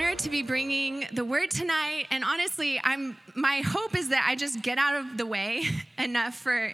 to be bringing the word tonight. And honestly, I'm my hope is that I just get out of the way enough for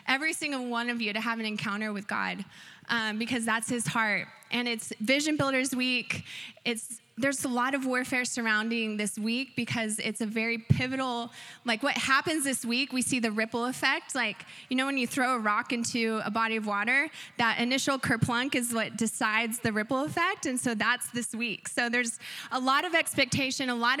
every single one of you to have an encounter with God, um, because that's His heart. And it's Vision Builders Week. It's there's a lot of warfare surrounding this week because it's a very pivotal like what happens this week we see the ripple effect. Like you know when you throw a rock into a body of water that initial kerplunk is what decides the ripple effect and so that's this week. So there's a lot of expectation a lot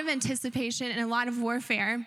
of anticipation and a lot of warfare.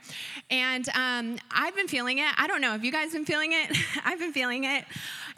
And um, i've been feeling it. I don't know. Have you guys been feeling it? I've been feeling it.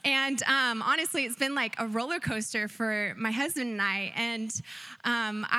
And um, honestly, it's been like a roller coaster for my husband and I. And um, I,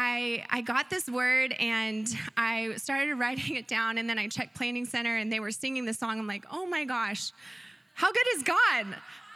I got this word and I started writing it down. And then I checked Planning Center and they were singing the song. I'm like, oh my gosh, how good is God?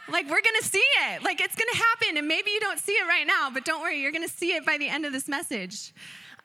Like, we're gonna see it. Like, it's gonna happen. And maybe you don't see it right now, but don't worry, you're gonna see it by the end of this message.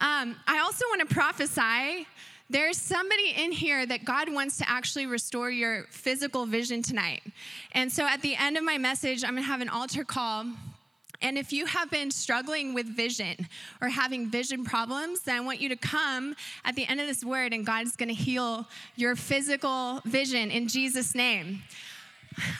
Um, I also wanna prophesy there's somebody in here that God wants to actually restore your physical vision tonight. And so at the end of my message, I'm gonna have an altar call. And if you have been struggling with vision or having vision problems, then I want you to come at the end of this word and God is going to heal your physical vision in Jesus' name.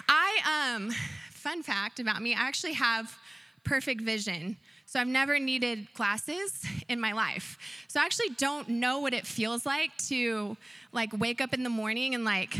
I, um, fun fact about me, I actually have perfect vision. So I've never needed glasses in my life. So I actually don't know what it feels like to like wake up in the morning and like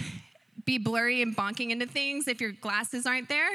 be blurry and bonking into things if your glasses aren't there.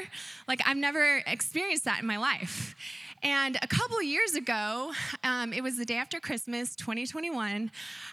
Like I've never experienced that in my life. And a couple years ago, um, it was the day after Christmas, 2021.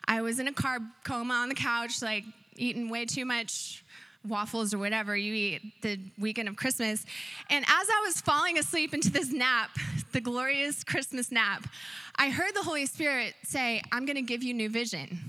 I was in a carb coma on the couch, like eating way too much waffles or whatever you eat the weekend of Christmas. And as I was falling asleep into this nap, the glorious Christmas nap, I heard the Holy Spirit say, I'm going to give you new vision.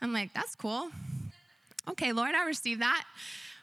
I'm like, that's cool. Okay, Lord, I received that.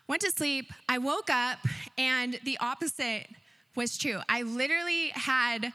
Went to sleep. I woke up, and the opposite was true. I literally had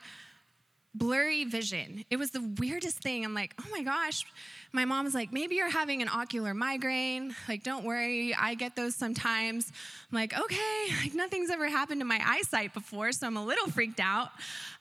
blurry vision. It was the weirdest thing. I'm like, oh my gosh. My mom was like, maybe you're having an ocular migraine. Like, don't worry, I get those sometimes. I'm like, okay, like nothing's ever happened to my eyesight before, so I'm a little freaked out.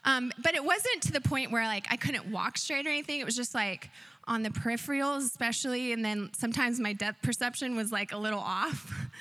Um, but it wasn't to the point where like I couldn't walk straight or anything. It was just like on the peripherals, especially, and then sometimes my depth perception was like a little off.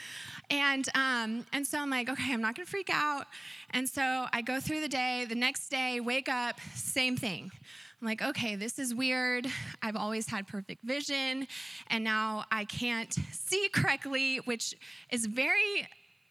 And, um, and so I'm like, okay, I'm not gonna freak out. And so I go through the day. The next day, wake up, same thing. I'm like, okay, this is weird. I've always had perfect vision, and now I can't see correctly, which is very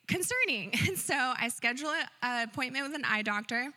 concerning. And so I schedule an appointment with an eye doctor.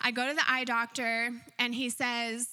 I go to the eye doctor, and he says,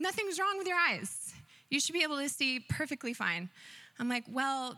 Nothing's wrong with your eyes. You should be able to see perfectly fine. I'm like, Well,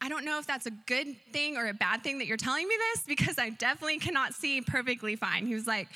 I don't know if that's a good thing or a bad thing that you're telling me this because I definitely cannot see perfectly fine. He was like,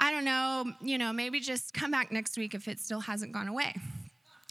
I don't know, you know, maybe just come back next week if it still hasn't gone away.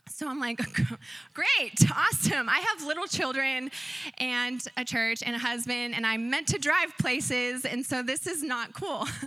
So I'm like, great, awesome. I have little children and a church and a husband, and I'm meant to drive places, and so this is not cool.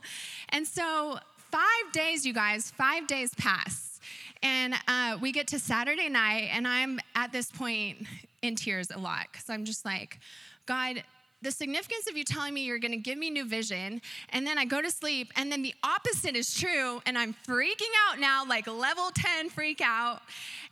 And so, five days, you guys, five days pass. And uh, we get to Saturday night, and I'm at this point in tears a lot because I'm just like, God, the significance of you telling me you're going to give me new vision, and then I go to sleep, and then the opposite is true, and I'm freaking out now, like level 10 freak out.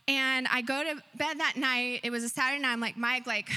And I go to bed that night. It was a Saturday night. I'm like, Mike, like,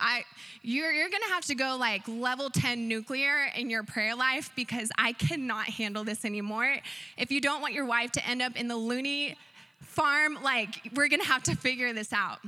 I, you're, you're gonna have to go like level 10 nuclear in your prayer life because I cannot handle this anymore. If you don't want your wife to end up in the loony farm, like, we're gonna have to figure this out.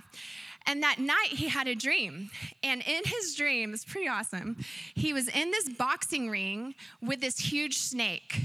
And that night he had a dream. And in his dream, it's pretty awesome. He was in this boxing ring with this huge snake.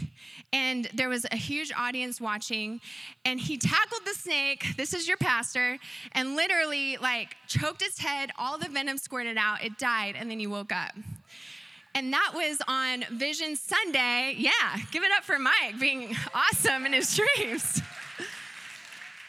And there was a huge audience watching. And he tackled the snake. This is your pastor. And literally, like, choked its head. All the venom squirted out. It died. And then he woke up. And that was on Vision Sunday. Yeah, give it up for Mike being awesome in his dreams.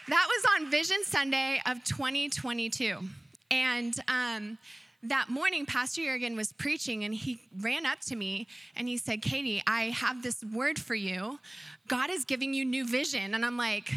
That was on Vision Sunday of 2022. And um, that morning, Pastor Jurgen was preaching and he ran up to me and he said, Katy, I have this word for you. God is giving you new vision. And I'm like,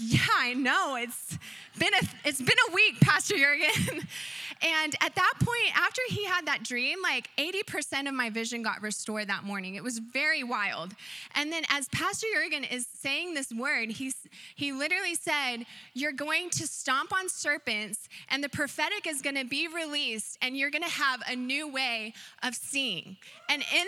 yeah, I know. It's been a it's been a week, Pastor Jurgen. and at that point, after he had that dream, like 80% of my vision got restored that morning. It was very wild. And then as Pastor Jurgen is saying this word, he's he literally said, You're going to stomp on serpents, and the prophetic is gonna be released, and you're gonna have a new way of seeing. And in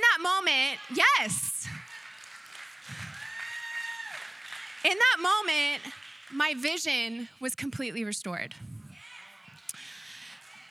that moment, yes. In that moment, my vision was completely restored.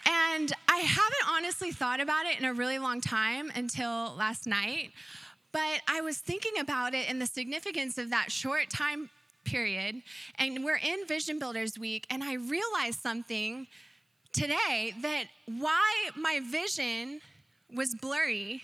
And I haven't honestly thought about it in a really long time until last night, but I was thinking about it and the significance of that short time period. And we're in Vision Builders Week, and I realized something today that why my vision was blurry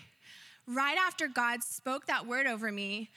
right after God spoke that word over me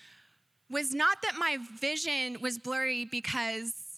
was not that my vision was blurry because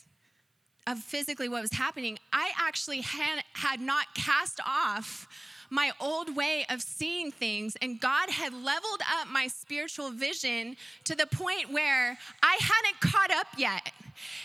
of physically what was happening. I actually had, had not cast off my old way of seeing things, and God had leveled up my spiritual vision to the point where I hadn't caught up yet.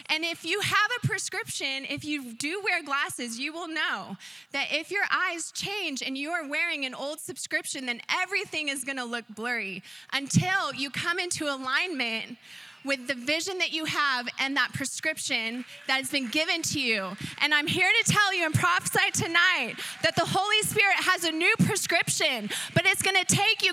And if you have a prescription, if you do wear glasses, you will know that if your eyes change and you are wearing an old subscription, then everything is gonna look blurry until you come into alignment with the vision that you have and that prescription that has been given to you. And I'm here to tell you and prophesy tonight that the Holy Spirit has a new prescription, but it's gonna take you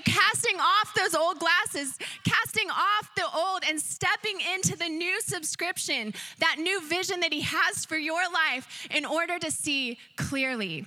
casting off those old glasses, casting off the old, and stepping into the new subscription, that new vision that He has for your life in order to see clearly.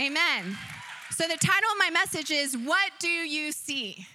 Amen. So, the title of my message is What Do You See?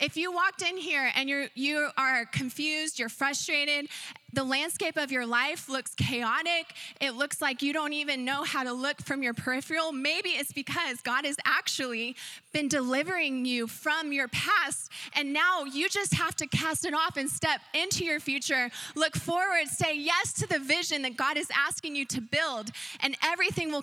If you walked in here and you're you are confused, you're frustrated, the landscape of your life looks chaotic, it looks like you don't even know how to look from your peripheral, maybe it's because God has actually been delivering you from your past and now you just have to cast it off and step into your future, look forward, say yes to the vision that God is asking you to build and everything will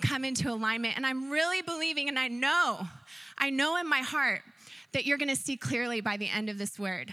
come into alignment. And I'm really believing and I know I know in my heart that you're going to see clearly by the end of this word.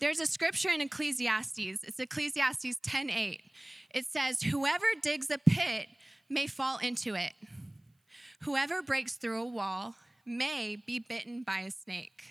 There's a scripture in Ecclesiastes. It's Ecclesiastes 10:8. It says, "Whoever digs a pit may fall into it. Whoever breaks through a wall may be bitten by a snake."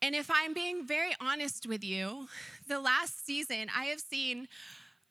And if I'm being very honest with you, the last season I have seen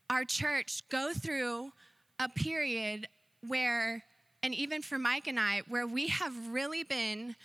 our church go through a period where and even for Mike and I, where we have really been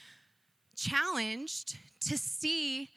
challenged to see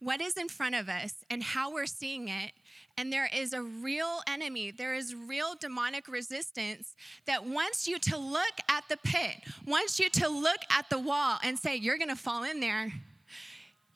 what is in front of us and how we're seeing it. And there is a real enemy, there is real demonic resistance that wants you to look at the pit, wants you to look at the wall and say, You're gonna fall in there.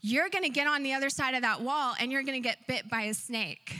You're gonna get on the other side of that wall and you're gonna get bit by a snake.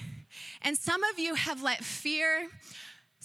And some of you have let fear,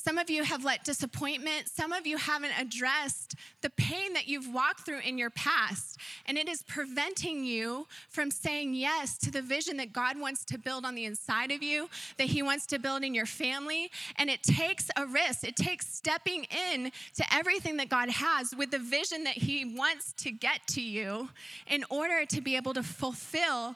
some of you have let disappointment, some of you haven't addressed the pain that you've walked through in your past. And it is preventing you from saying yes to the vision that God wants to build on the inside of you, that He wants to build in your family. And it takes a risk, it takes stepping in to everything that God has with the vision that He wants to get to you in order to be able to fulfill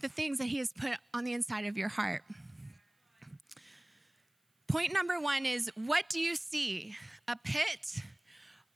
the things that He has put on the inside of your heart. Point number one is what do you see? A pit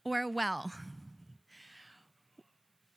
or a well?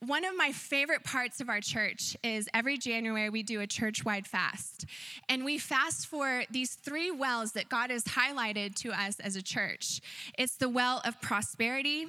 One of my favorite parts of our church is every January we do a church wide fast. And we fast for these three wells that God has highlighted to us as a church it's the well of prosperity,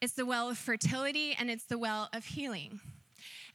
it's the well of fertility, and it's the well of healing.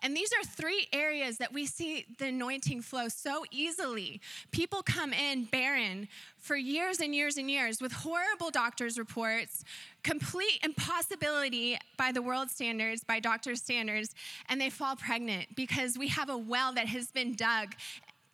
And these are three areas that we see the anointing flow so easily. People come in barren for years and years and years with horrible doctor's reports, complete impossibility by the world standards, by doctor's standards, and they fall pregnant because we have a well that has been dug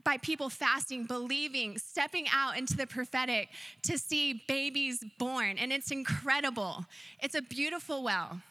by people fasting, believing, stepping out into the prophetic to see babies born. And it's incredible. It's a beautiful well.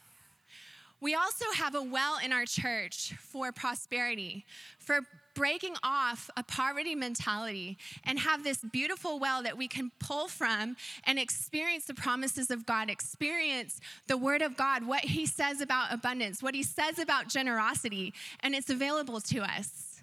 We also have a well in our church for prosperity, for breaking off a poverty mentality and have this beautiful well that we can pull from and experience the promises of God, experience the word of God, what he says about abundance, what he says about generosity, and it's available to us.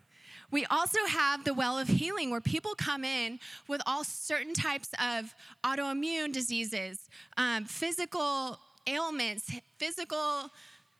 We also have the well of healing where people come in with all certain types of autoimmune diseases, um, physical ailments, physical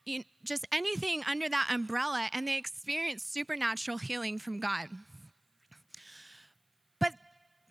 you, just anything under that umbrella, and they experience supernatural healing from God. But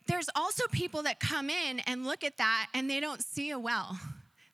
there's also people that come in and look at that and they don't see a well,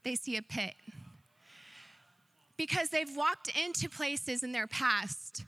they see a pit. Because they've walked into places in their past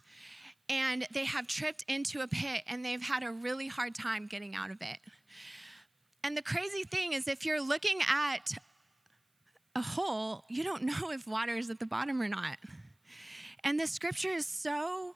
and they have tripped into a pit and they've had a really hard time getting out of it. And the crazy thing is, if you're looking at a hole, you don't know if water is at the bottom or not. And the scripture is so,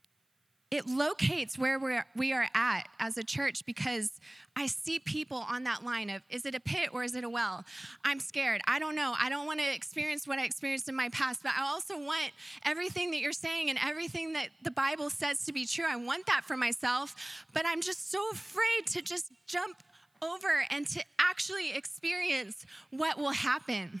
it locates where we're, we are at as a church because I see people on that line of, is it a pit or is it a well? I'm scared. I don't know. I don't want to experience what I experienced in my past, but I also want everything that you're saying and everything that the Bible says to be true. I want that for myself, but I'm just so afraid to just jump over and to actually experience what will happen.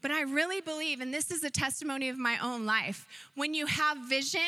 But I really believe, and this is a testimony of my own life, when you have vision,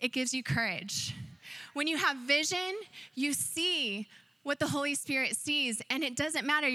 it gives you courage. When you have vision, you see what the Holy Spirit sees. And it doesn't matter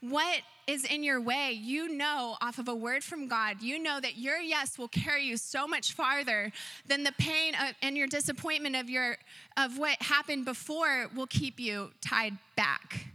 what is in your way, you know, off of a word from God, you know that your yes will carry you so much farther than the pain and your disappointment of, your, of what happened before will keep you tied back.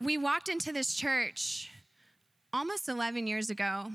We walked into this church almost 11 years ago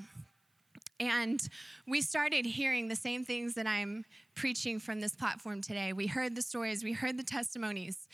and we started hearing the same things that I'm preaching from this platform today. We heard the stories, we heard the testimonies.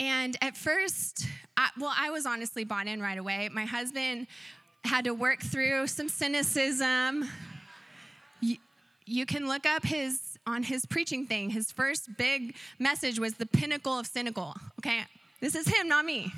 And at first, I, well, I was honestly bought in right away. My husband had to work through some cynicism. You, you can look up his on his preaching thing. His first big message was the pinnacle of cynical. Okay, this is him, not me.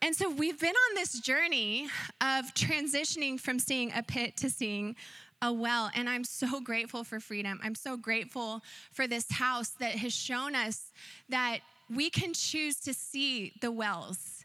And so we've been on this journey of transitioning from seeing a pit to seeing a well. And I'm so grateful for freedom. I'm so grateful for this house that has shown us that we can choose to see the wells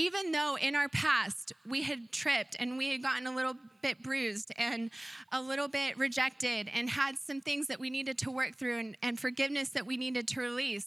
even though in our past we had tripped and we had gotten a little bit bruised and a little bit rejected and had some things that we needed to work through and, and forgiveness that we needed to release,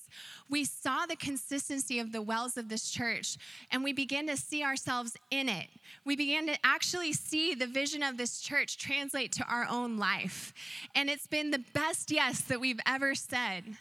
we saw the consistency of the wells of this church and we began to see ourselves in it. We began to actually see the vision of this church translate to our own life. And it's been the best yes that we've ever said.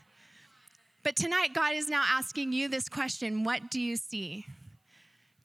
But tonight, God is now asking you this question What do you see?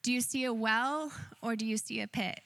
Do you see a well or do you see a pit?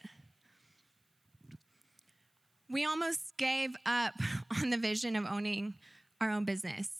We almost gave up on the vision of owning our own business.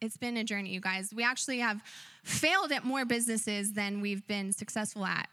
It's been a journey, you guys. We actually have failed at more businesses than we've been successful at.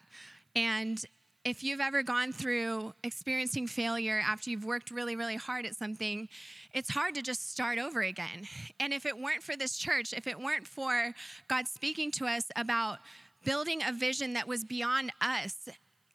And if you've ever gone through experiencing failure after you've worked really, really hard at something, it's hard to just start over again. And if it weren't for this church, if it weren't for God speaking to us about building a vision that was beyond us,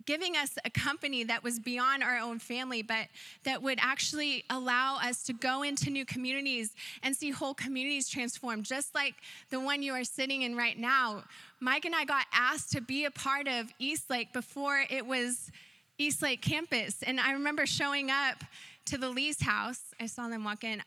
giving us a company that was beyond our own family, but that would actually allow us to go into new communities and see whole communities transformed, just like the one you are sitting in right now. Mike and I got asked to be a part of Eastlake before it was Eastlake campus. And I remember showing up to the Lee's house. I saw them walk in.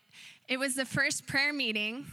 It was the first prayer meeting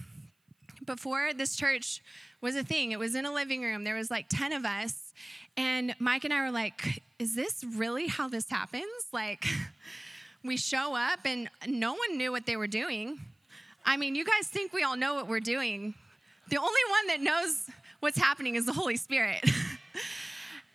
before this church was a thing. It was in a living room. There was like 10 of us. And Mike and I were like, is this really how this happens? Like, we show up and no one knew what they were doing. I mean, you guys think we all know what we're doing. The only one that knows what's happening is the Holy Spirit.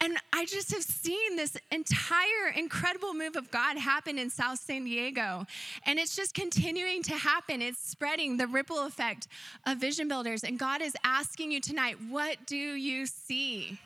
And I just have seen this entire incredible move of God happen in South San Diego. And it's just continuing to happen. It's spreading the ripple effect of vision builders. And God is asking you tonight, what do you see?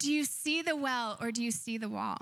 Do you see the well or do you see the wall?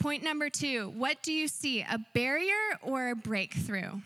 Point number two what do you see, a barrier or a breakthrough?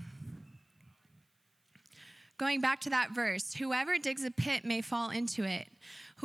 Going back to that verse, whoever digs a pit may fall into it.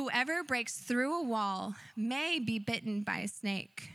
Whoever breaks through a wall may be bitten by a snake.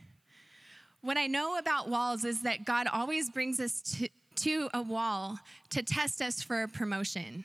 What I know about walls is that God always brings us to, to a wall to test us for a promotion.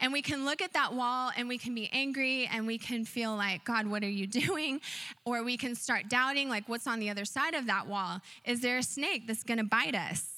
And we can look at that wall and we can be angry and we can feel like, God, what are you doing? Or we can start doubting, like, what's on the other side of that wall? Is there a snake that's gonna bite us?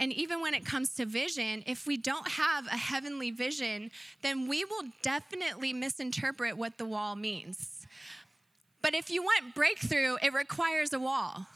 And even when it comes to vision, if we don't have a heavenly vision, then we will definitely misinterpret what the wall means. But if you want breakthrough, it requires a wall.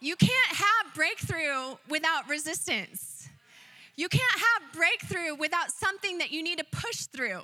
You can't have breakthrough without resistance. You can't have breakthrough without something that you need to push through.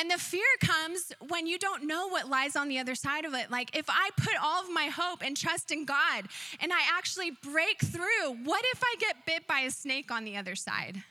And the fear comes when you don't know what lies on the other side of it. Like, if I put all of my hope and trust in God and I actually break through, what if I get bit by a snake on the other side?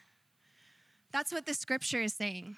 That's what the scripture is saying.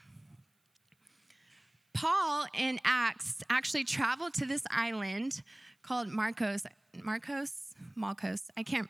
Paul in Acts actually traveled to this island called Marcos. Marcos? Malcos. I can't.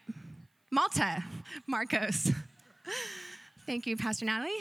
Malta. Marcos. Thank you, Pastor Natalie.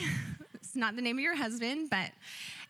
It's not the name of your husband, but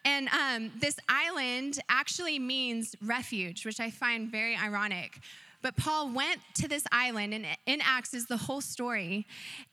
and um, this island actually means refuge, which I find very ironic. But Paul went to this island, and in Acts is the whole story.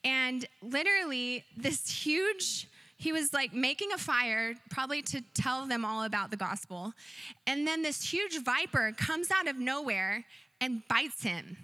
And literally, this huge, he was like making a fire, probably to tell them all about the gospel. And then this huge viper comes out of nowhere and bites him.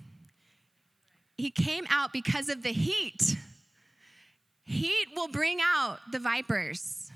He came out because of the heat. Heat will bring out the vipers.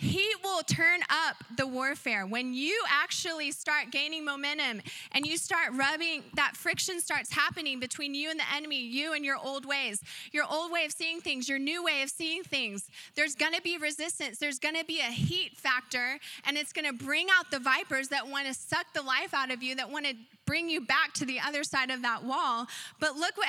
He will turn up the warfare. When you actually start gaining momentum and you start rubbing, that friction starts happening between you and the enemy, you and your old ways, your old way of seeing things, your new way of seeing things. There's gonna be resistance, there's gonna be a heat factor, and it's gonna bring out the vipers that wanna suck the life out of you, that wanna bring you back to the other side of that wall. But look what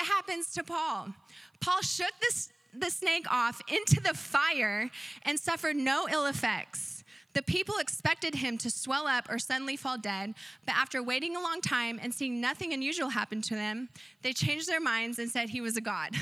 happens to Paul. Paul shook this the snake off into the fire and suffered no ill effects. The people expected him to swell up or suddenly fall dead, but after waiting a long time and seeing nothing unusual happen to them, they changed their minds and said he was a god,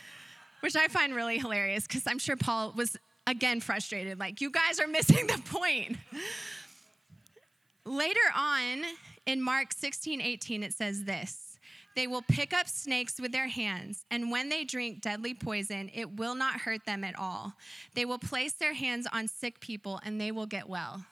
which I find really hilarious because I'm sure Paul was again frustrated, like, you guys are missing the point. Later on in Mark 16 18, it says this. They will pick up snakes with their hands, and when they drink deadly poison, it will not hurt them at all. They will place their hands on sick people, and they will get well.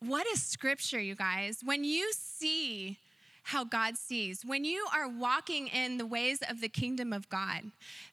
What is scripture, you guys? When you see how God sees. When you are walking in the ways of the kingdom of God,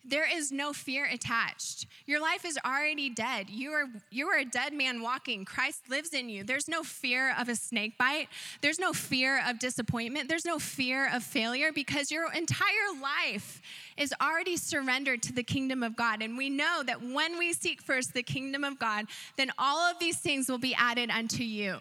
there is no fear attached. Your life is already dead. You are you are a dead man walking. Christ lives in you. There's no fear of a snake bite. There's no fear of disappointment. There's no fear of failure because your entire life is already surrendered to the kingdom of God. And we know that when we seek first the kingdom of God, then all of these things will be added unto you.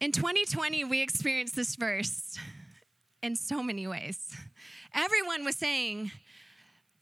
In 2020, we experienced this verse in so many ways. Everyone was saying,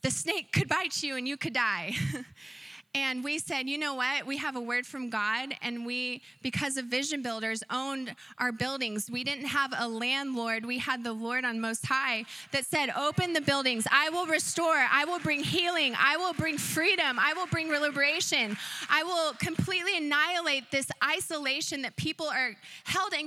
the snake could bite you and you could die. And we said, you know what? We have a word from God, and we, because of Vision Builders, owned our buildings. We didn't have a landlord. We had the Lord on Most High that said, Open the buildings. I will restore. I will bring healing. I will bring freedom. I will bring liberation. I will completely annihilate this isolation that people are held in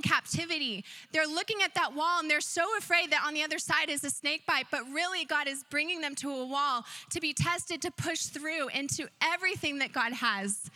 captivity. They're looking at that wall and they're so afraid that on the other side is a snake bite, but really, God is bringing them to a wall to be tested, to push through into every everything that God has.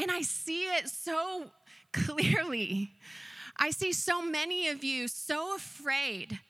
And I see it so clearly. I see so many of you so afraid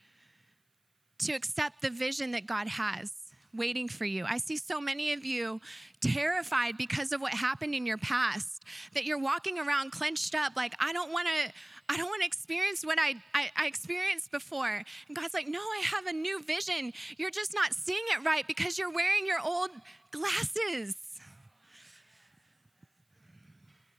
to accept the vision that God has waiting for you. I see so many of you terrified because of what happened in your past that you're walking around clenched up like I don't want to I don't want to experience what I, I, I, experienced before. And God's like, No, I have a new vision. You're just not seeing it right because you're wearing your old glasses.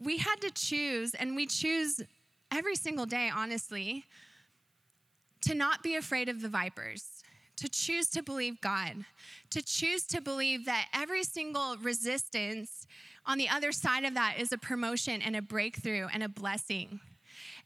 We had to choose, and we choose every single day, honestly, to not be afraid of the vipers, to choose to believe God, to choose to believe that every single resistance on the other side of that is a promotion and a breakthrough and a blessing.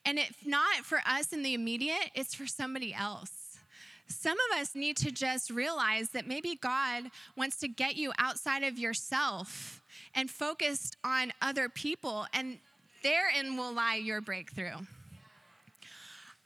And if not for us in the immediate, it's for somebody else. Some of us need to just realize that maybe God wants to get you outside of yourself and focused on other people, and therein will lie your breakthrough.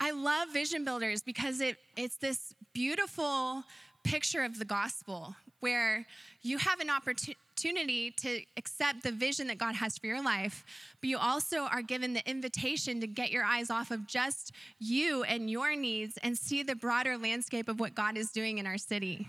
I love vision builders because it, it's this beautiful picture of the gospel where you have an opportunity to accept the vision that God has for your life, but you also are given the invitation to get your eyes off of just you and your needs and see the broader landscape of what God is doing in our city.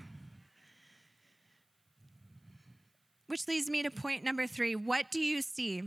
Which leads me to point number three what do you see,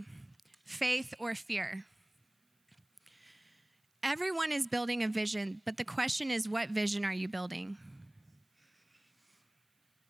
faith or fear? Everyone is building a vision, but the question is, what vision are you building?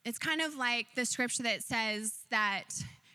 It's kind of like the scripture that says that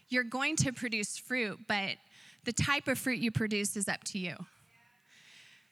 you're going to produce fruit, but the type of fruit you produce is up to you.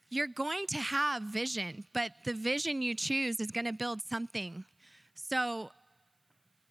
You're going to have vision, but the vision you choose is going to build something. So,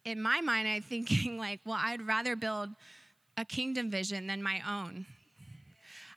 in my mind, I'm thinking, like, well, I'd rather build a kingdom vision than my own.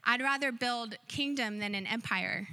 I'd rather build kingdom than an empire.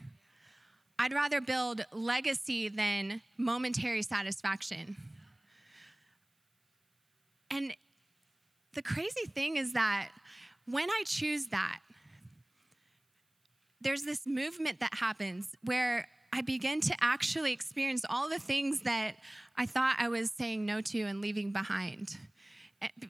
I'd rather build legacy than momentary satisfaction. And the crazy thing is that when I choose that, there's this movement that happens where I begin to actually experience all the things that I thought I was saying no to and leaving behind.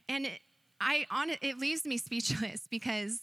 And it, I on it, leaves me speechless because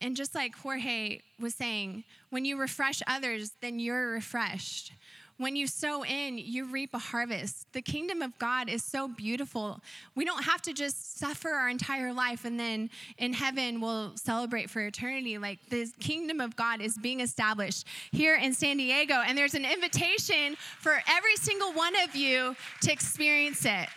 and just like Jorge was saying, when you refresh others, then you're refreshed. When you sow in, you reap a harvest. The kingdom of God is so beautiful. We don't have to just suffer our entire life and then in heaven we'll celebrate for eternity. Like the kingdom of God is being established here in San Diego, and there's an invitation for every single one of you to experience it.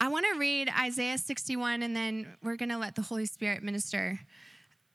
I want to read Isaiah 61 and then we're going to let the Holy Spirit minister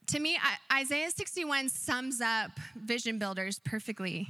to me, Isaiah 61 sums up vision builders perfectly.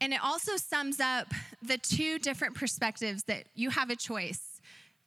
And it also sums up the two different perspectives that you have a choice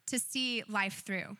to see life through.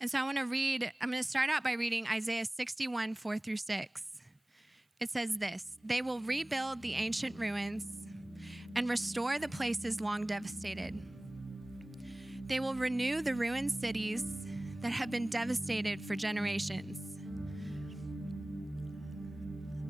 And so I want to read, I'm going to start out by reading Isaiah 61, 4 through 6. It says this They will rebuild the ancient ruins and restore the places long devastated. They will renew the ruined cities that have been devastated for generations.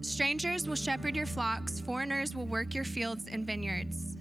Strangers will shepherd your flocks, foreigners will work your fields and vineyards.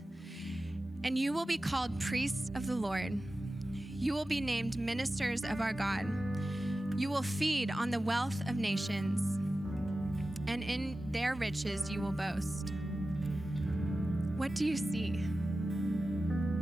And you will be called priests of the Lord. You will be named ministers of our God. You will feed on the wealth of nations, and in their riches you will boast. What do you see?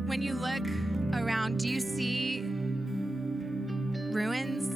When you look around, do you see ruins?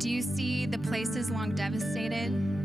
Do you see the places long devastated?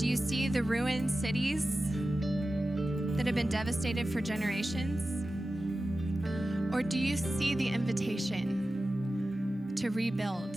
Do you see the ruined cities that have been devastated for generations? Or do you see the invitation to rebuild?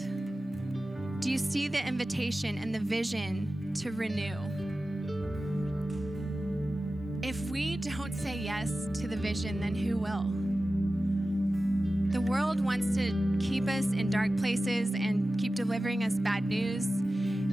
Do you see the invitation and the vision to renew? If we don't say yes to the vision, then who will? The world wants to keep us in dark places and keep delivering us bad news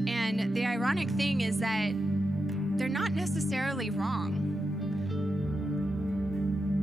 and the ironic thing is that they're not necessarily wrong,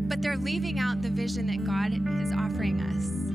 but they're leaving out the vision that God is offering us.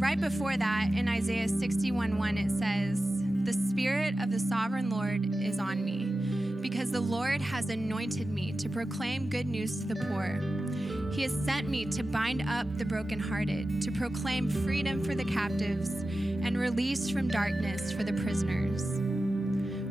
Right before that, in Isaiah 61 1, it says, The Spirit of the sovereign Lord is on me, because the Lord has anointed me to proclaim good news to the poor. He has sent me to bind up the brokenhearted, to proclaim freedom for the captives and release from darkness for the prisoners.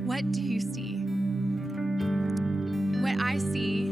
What do you see? What I see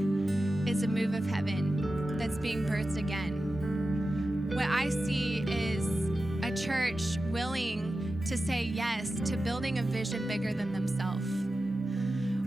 is a move of heaven that's being birthed again. What I see is a church willing to say yes to building a vision bigger than themselves.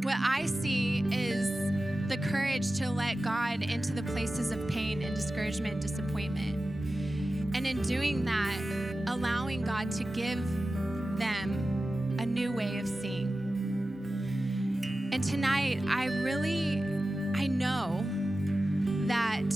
What I see is the courage to let God into the places of pain and discouragement and disappointment. And in doing that, allowing God to give them a new way of seeing. And tonight, I really, I know that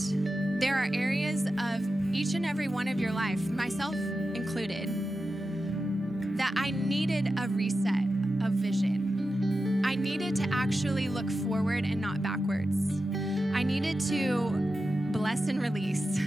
there are areas of each and every one of your life, myself included, that I needed a reset of vision. Needed to actually look forward and not backwards. I needed to bless and release,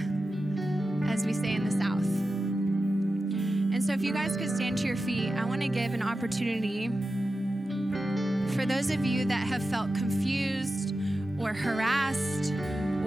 as we say in the South. And so, if you guys could stand to your feet, I want to give an opportunity for those of you that have felt confused or harassed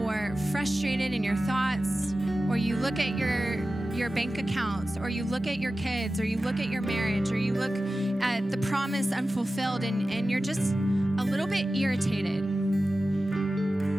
or frustrated in your thoughts, or you look at your your bank accounts, or you look at your kids, or you look at your marriage, or you look at the promise unfulfilled, and, and you're just a little bit irritated.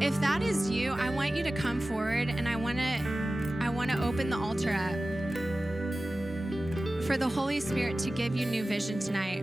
If that is you, I want you to come forward and I want to I want to open the altar up for the Holy Spirit to give you new vision tonight.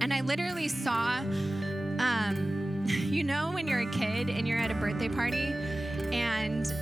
And I literally saw um, you know when you're a kid and you're at a birthday party and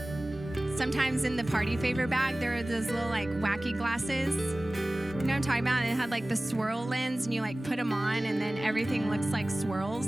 sometimes in the party favor bag there are those little like wacky glasses. You know what i'm talking about? It had like the swirl lens and you like put them on and then everything looks like swirls.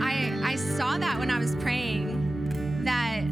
I i saw that when i was praying that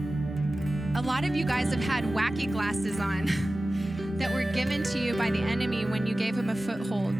a lot of you guys have had wacky glasses on that were given to you by the enemy when you gave him a foothold.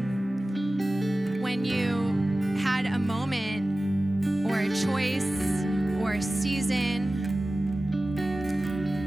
When you had a moment or a choice or a season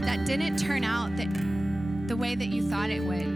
that didn't turn out that the way that you thought it would.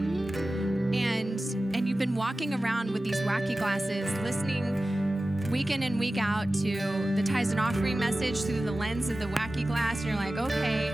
And and you've been walking around with these wacky glasses listening week in and week out to the tithes and offering message through the lens of the wacky glass. And you're like okay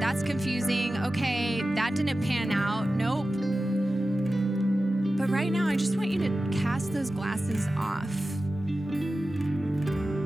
that's confusing. Okay that didn't pan out. Nope. But right now i just want you to cast those glasses off.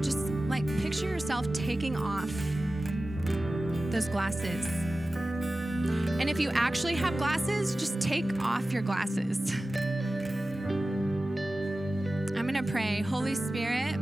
Just like picture yourself taking off those glasses. And if you actually have glasses, just take off your glasses. I'm going to pray. Holy Spirit,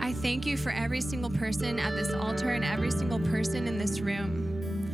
I thank you for every single person at this altar and every single person in this room.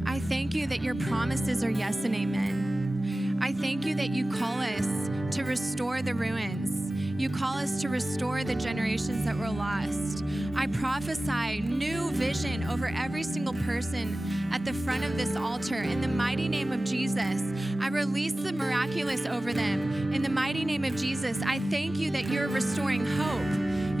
I thank you that your promises are yes and amen. I thank you that you call us to restore the ruins. You call us to restore the generations that were lost. I prophesy new vision over every single person at the front of this altar. In the mighty name of Jesus, I release the miraculous over them. In the mighty name of Jesus, I thank you that you're restoring hope.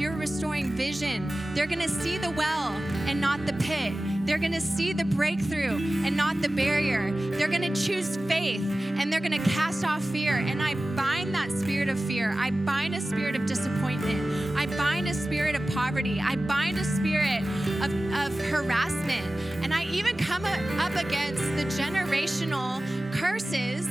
You're restoring vision. They're going to see the well and not the pit. They're going to see the breakthrough and not the barrier. They're going to choose faith and they're going to cast off fear. And I bind that spirit of fear. I bind a spirit of disappointment. I bind a spirit of poverty. I bind a spirit of, of harassment. And I even come up against the generational curses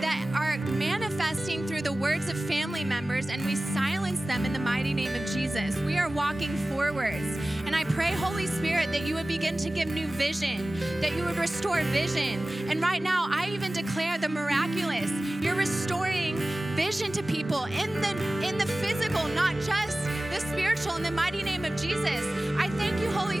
that are manifesting through the words of family members, and we silence them in the mighty name of Jesus. We are walking forwards. And I pray, Holy Spirit, that you would begin to give new vision, that you would restore vision. And right now, I even declare the miraculous. You're restoring vision to people in the in the physical, not just the spiritual, in the mighty name of Jesus. I thank you, Holy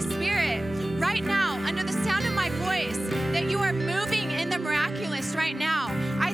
Spirit, right now, under the sound of my voice, that you are moving in the miraculous right now.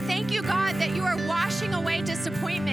Thank you, God, that you are washing away disappointment.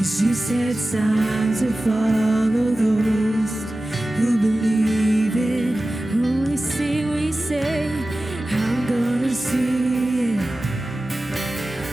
Cause you said signs will follow those who believe it. When we sing, we say, I'm gonna see it.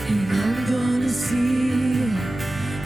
And I'm gonna see it.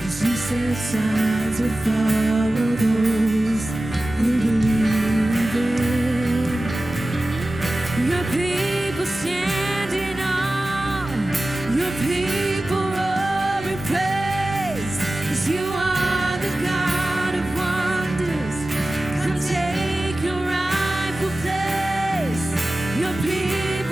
Cause you said signs will follow those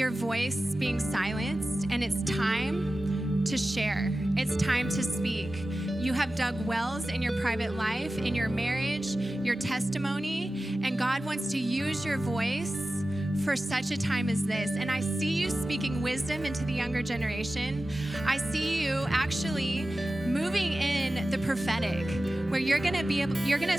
your voice being silenced, and it's time to share. It's time to speak. You have dug wells in your private life, in your marriage, your testimony, and God wants to use your voice for such a time as this. And I see you speaking wisdom into the younger generation. I see you actually moving in the prophetic, where you're gonna be able, you're gonna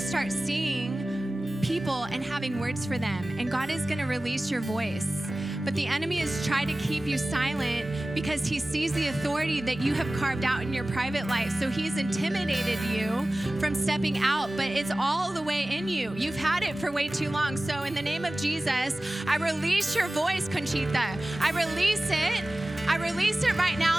start seeing people and having words for them. And God is gonna release your voice. But the enemy has tried to keep you silent because he sees the authority that you have carved out in your private life. So he's intimidated you from stepping out, but it's all the way in you. You've had it for way too long. So, in the name of Jesus, I release your voice, Conchita. I release it. I release it right now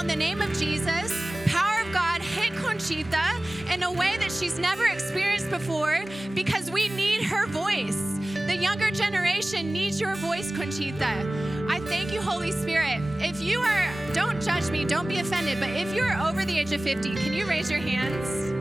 in the name of Jesus. Power of God hit Conchita in a way that she's never experienced before because we need her voice. The younger generation needs your voice, Conchita. I thank you, Holy Spirit. If you are, don't judge me, don't be offended, but if you are over the age of 50, can you raise your hands?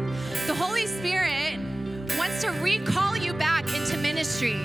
The Holy Spirit wants to recall you back into ministry.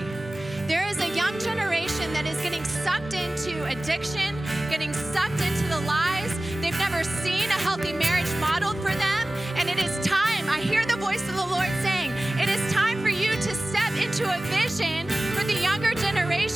There is a young generation that is getting sucked into addiction, getting sucked into the lies. They've never seen a healthy marriage modeled for them. And it is time, I hear the voice of the Lord saying, it is time for you to step into a vision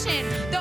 generation.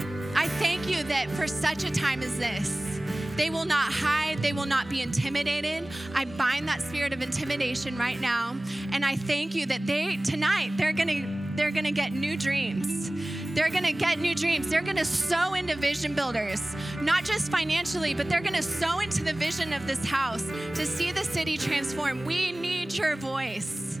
For such a time as this, they will not hide, they will not be intimidated. I bind that spirit of intimidation right now, and I thank you that they tonight they're going to they're to get new dreams. They're to get new dreams. They're to sow into vision builders, not just financially, but they're to sow into the vision of this house to see the city transform. We need your voice.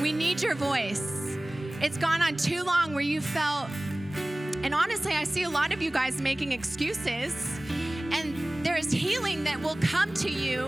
We need your voice. It's gone on too long where you felt and honestly, I see a lot of you guys making excuses. And there is healing that will come to you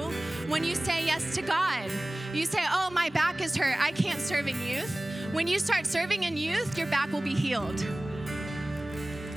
when you say yes to God. You say, Oh, my back is hurt. I can't serve in youth. When you start serving in youth, your back will be healed.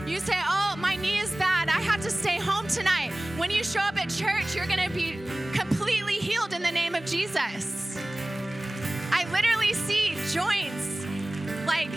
You say, Oh, my knee is bad. I have to stay home tonight. When you show up at church, you're going to be completely healed in the name of Jesus. I literally see joints like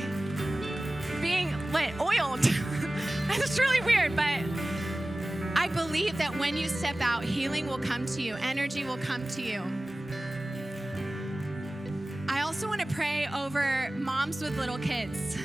being oiled. It's really weird, but I believe that when you step out, healing will come to you, energy will come to you. I also want to pray over moms with little kids.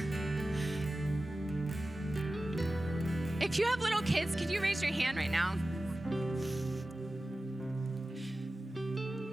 If you have little kids, could you raise your hand right now?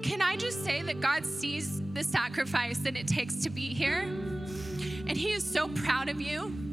Can I just say that God sees the sacrifice that it takes to be here? And He is so proud of you.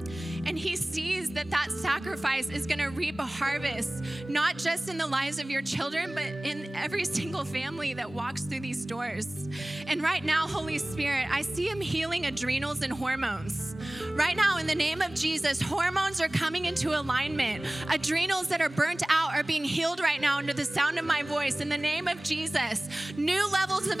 And he sees that that sacrifice is going to reap a harvest, not just in the lives of your children, but in every single family that walks through these doors. And right now, Holy Spirit, I see him healing adrenals and hormones. Right now, in the name of Jesus, hormones are coming into alignment. Adrenals that are burnt out are being healed right now under the sound of my voice. In the name of Jesus, new levels of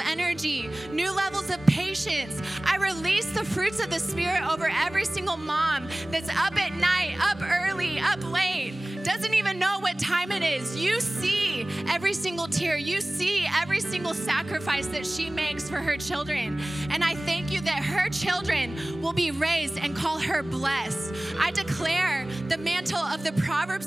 energy, new levels of patience. I release the fruits of the Spirit over every single mom that's up at night, up early, up late, doesn't even know what time it is. You see every single tear, you see every single sacrifice that she makes for her children. And I thank you that her children will be raised and call her blessed. I declare the mantle of the Proverbs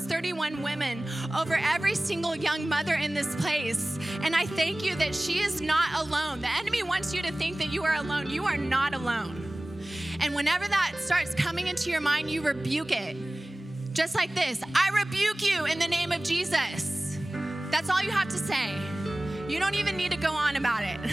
31 women over every single young mother in this place. And I thank you that she is not alone. The enemy wants you to think that you are alone. You are not alone. And whenever that starts coming into your mind, you rebuke it. Just like this I rebuke you in the name of Jesus. That's all you have to say. You don't even need to go on about it.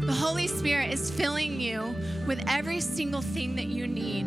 The Holy Spirit is filling you with every single thing that you need.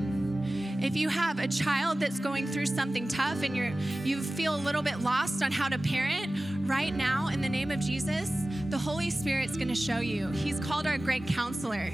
If you have a child that's going through something tough and you're you feel a little bit lost on how to parent, right now in the name of Jesus, the Holy Spirit's going to show you. He's called our great counselor.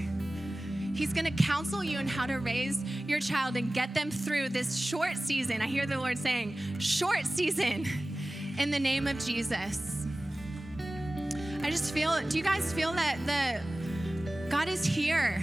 He's going to counsel you on how to raise your child and get them through this short season. I hear the Lord saying, short season, in the name of Jesus. I just feel, do you guys feel that the God is here?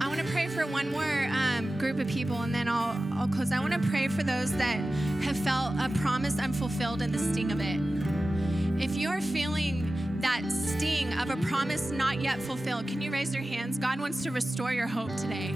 I want to pray for one more um, group of people and then I'll, I'll close. I want to pray for those that have felt a promise unfulfilled and the sting of it. If you're feeling that sting of a promise not yet fulfilled, can you raise your hands? God wants to restore your hope today.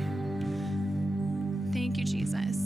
Thank you, Jesus.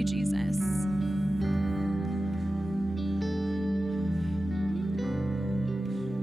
You, Jesus.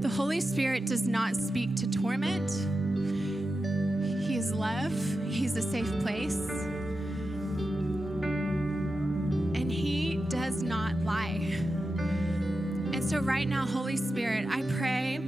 The Holy Spirit does not speak to torment. He is love. He's a safe place. And He does not lie. And so, right now, Holy Spirit, I pray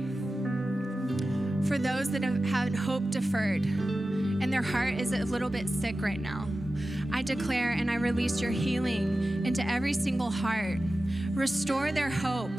for those that have had hope deferred and their heart is a little bit sick right now. I declare and I release your healing into every single heart. Restore their hope,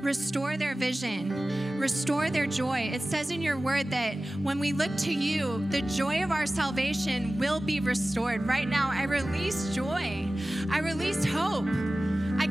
restore their vision, restore their joy. It says in your word that when we look to you, the joy of our salvation will be restored. Right now, I release joy, I release hope.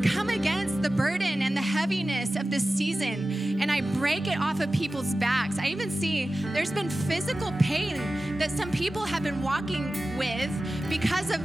Come against the burden and the heaviness of this season and I break it off of people's backs. I even see there's been physical pain that some people have been walking with because of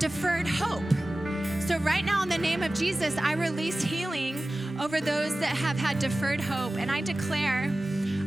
deferred hope. So, right now, in the name of Jesus, I release healing over those that have had deferred hope and I declare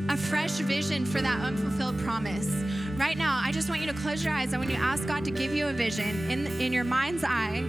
a fresh vision for that unfulfilled promise. Right now, I just want you to close your eyes. I want you to ask God to give you a vision in, in your mind's eye.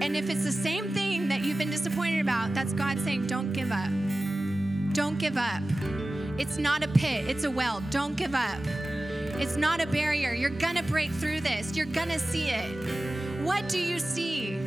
And if it's the same thing that you've been disappointed about, that's God saying, don't give up. Don't give up. It's not a pit, it's a well. Don't give up. It's not a barrier. You're gonna break through this, you're gonna see it. What do you see?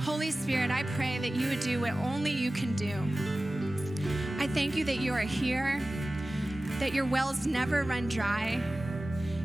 Holy Spirit, I pray that you would do what only you can do. I thank you that you are here, that your wells never run dry.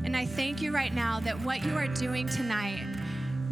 And I thank you right now that what you are doing tonight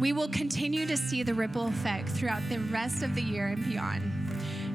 we will continue to see the ripple effect throughout the rest of the year and beyond.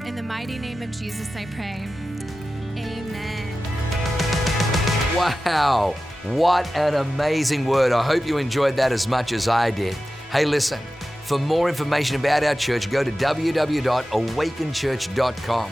In the mighty name of Jesus, I pray. Amen. Wow, what an amazing word. I hope you enjoyed that as much as I did. Hey, listen, for more information about our church, go to www.awakenchurch.com